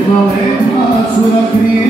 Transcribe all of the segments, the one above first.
Jedno leta cura krije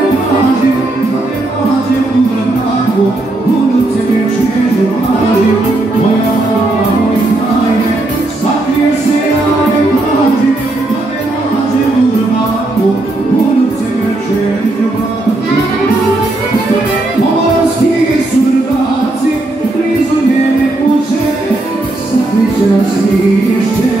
Смотрите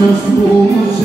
на нас, Боже,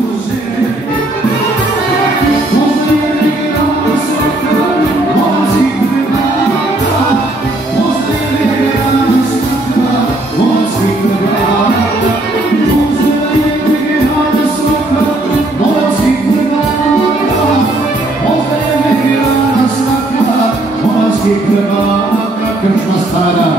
Всегда, как уж на старая